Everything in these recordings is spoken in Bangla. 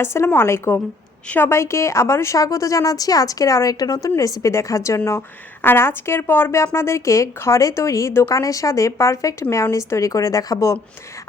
আসসালামু আলাইকুম। সবাইকে আবারও স্বাগত জানাচ্ছি আজকের আরও একটা নতুন রেসিপি দেখার জন্য। আর আজকের পর্বে আপনাদেরকে ঘরে তৈরি দোকানের স্বাদে পারফেক্ট ম্যাওনিজ তৈরি করে দেখাবো।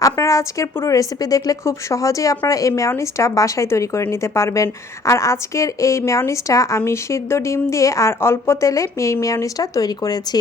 আপনারা আজকের পুরো রেসিপি দেখলে খুব সহজেই আপনারা এই ম্যাওনিজটা বাসায় তৈরি করে নিতে পারবেন। আর আজকের এই ম্যাওনিজটা আমি সিদ্ধ ডিম দিয়ে আর অল্প তেলে এই ম্যাওনিজটা তৈরি করেছি।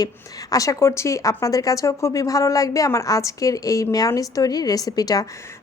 আশা করছি আপনাদের কাছেও খুবই ভালো লাগবে আমার আজকের এই ম্যাওনিজ তৈরির রেসিপিটা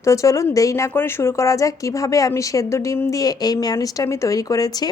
তো চলুন দেরি না করে শুরু করা যাক কীভাবে আমি সেদ্ধ ডিম দিয়ে এই ম্যাওনিজটা আমি তৈরি করেছি।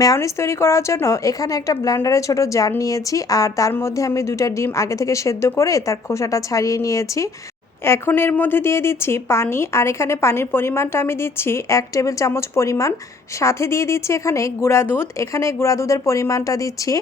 ম্যাওনিজ তৈরি করার জন্য এখানে একটা ব্ল্যান্ডারে ছোট জার নিয়েছি আর তার মধ্যে আমি দুইটা ডিম আগে থেকে সেদ্ধ করে তার খোসাটা ছাড়িয়ে নিয়েছি। এখন এর মধ্যে দিয়ে দিচ্ছি পানি আর এখানে পানির পরিমাণটা আমি দিচ্ছি এক টেবিল চামচ পরিমাণ। সাথে দিয়ে দিচ্ছি এখানে গুঁড়া দুধ। এখানে গুঁড়া দুধের পরিমাণটা দিচ্ছি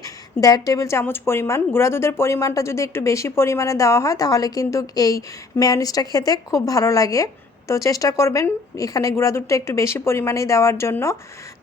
দেড় টেবিল চামচ পরিমাণ। গুঁড়া দুধের পরিমাণটা যদি একটু বেশি পরিমাণে দেওয়া হয় তাহলে কিন্তু এই ম্যায়োনিজটা খেতে খুব ভালো লাগে। তো চেষ্টা করবেন এখানে গুঁড়া দুধটা একটু বেশি পরিমাণে দেওয়ার জন্য।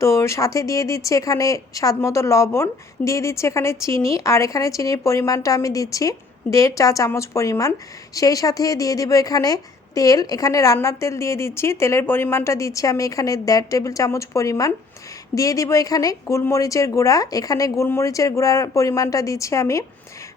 তো সাথে দিয়ে দিচ্ছি এখানে স্বাদ মতো লবণ, দিয়ে দিচ্ছি এখানে চিনি, আর এখানে চিনির পরিমাণটা আমি দিচ্ছি দেড় চা চামচ পরিমাণ। সেই সাথে দিয়ে দিব এখানে তেল, এখানে রান্নার তেল দিয়ে দিচ্ছি। তেলের পরিমাণটা দিচ্ছি আমি এখানে দেড় টেবিল চামচ পরিমাণ। দিয়ে দিব এখানে গোলমরিচের গুঁড়া। এখানে গোলমরিচের গুঁড়ার পরিমাণটা দিচ্ছি আমি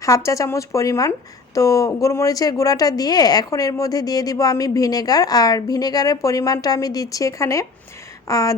হাফ চা চামচ পরিমাণ। তো গোলমরিচের গুঁড়াটা দিয়ে এখন এর মধ্যে দিয়ে দিব আমি ভিনেগার। আর ভিনেগারের পরিমাণটা আমি দিচ্ছি এখানে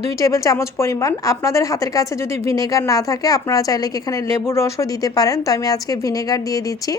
দুই টেবিল চামচ পরিমাণ। আপনাদের হাতের কাছে যদি ভিনেগার না থাকে, আপনারা চাইলে কি এখানে লেবুর রসও দিতে পারেন। তো আমি আজকে ভিনেগার দিয়ে দিচ্ছি।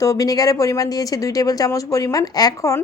তো ভিনেগারের পরিমাণ দিয়েছি দুই টেবিল চামচ পরিমাণ। এখন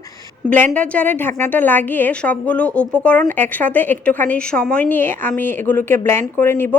ব্ল্যান্ডার জারে ঢাকনাটা লাগিয়ে সবগুলো উপকরণ একসাথে একটুখানি সময় নিয়ে আমি এগুলোকে ব্ল্যান্ড করে নিব।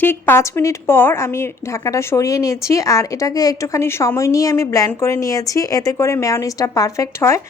ঠিক পাঁচ মিনিট পর আমি ঢাকাটা সরিয়ে নিয়েছি আর এটাকে একটুখানি সময় নিয়ে আমি ব্ল্যান্ড করে নিয়েছি। এতে করে মেয়নিজটা পারফেক্ট হয়।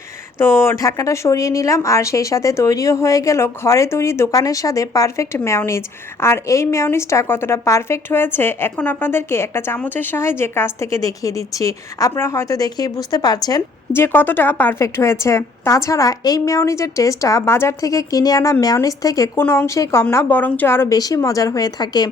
তো ঢাকাটা সরিয়ে নিলাম আর সেই সাথে তৈরিও হয়ে গেল ঘরে তৈরি দোকানের সাথে পারফেক্ট মেয়নিজ আর এই মেয়নিজটা কতটা পারফেক্ট হয়েছে এখন আপনাদেরকে একটা চামচের সাহায্যে কাছ থেকে দেখিয়ে দিচ্ছি। আপনারা হয়তো দেখেই বুঝতে পারছেন যে কতটা পারফেক্ট হয়েছে। তাছাড়া এই মেয়নিজের টেস্টটা বাজার থেকে কিনে আনা মেয়নিজ থেকে কোনো অংশেই কম না, বরঞ্চ আরও বেশি মজার হয়ে থাকে।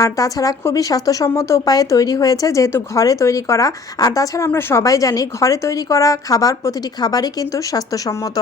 আর তাছাড়া খুবই স্বাস্থ্যসম্মত উপায়ে তৈরি হয়েছে যেহেতু ঘরে তৈরি করা। আর তাছাড়া আমরা সবাই জানি ঘরে তৈরি করা খাবার, প্রতিটি খাবারই কিন্তু স্বাস্থ্যসম্মত।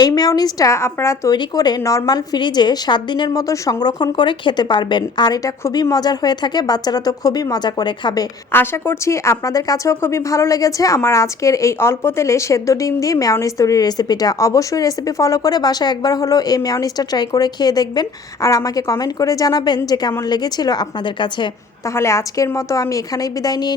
এই মেয়নিজটা আপনারা তৈরি করে নর্মাল ফ্রিজে সাত দিনের মতো সংরক্ষণ করে খেতে পারবেন। আর এটা খুবই মজার হয়ে থাকে, বাচ্চারা তো খুবই মজা করে খাবে। আশা করছি আপনাদের কাছেও খুবই ভালো লেগেছে। আমার আজকের এই অল্প তেলে সেদ্ধ ডিম দিয়ে মেয়নিজ তৈরির রেসিপিটা অবশ্যই রেসিপি ফলো করে বাসায় একবার হলো এই মেয়নিজটা ট্রাই করে খেয়ে দেখবেন আর আমাকে কমেন্ট করে জানাবেন যে কেমন লেগেছিল আপনাদের কাছে। তাহলে আজকের মতো আমি এখানেই বিদায় নিয়ে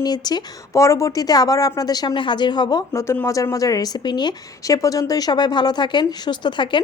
নিচ্ছি। পরবর্তীতে আবারও আপনাদের সামনে হাজির হব নতুন মজার মজার রেসিপি নিয়ে। সে পর্যন্তই সবাই ভালো থাকেন, সুস্থ থাকেন।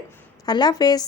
আল্লাহ হাফেজ।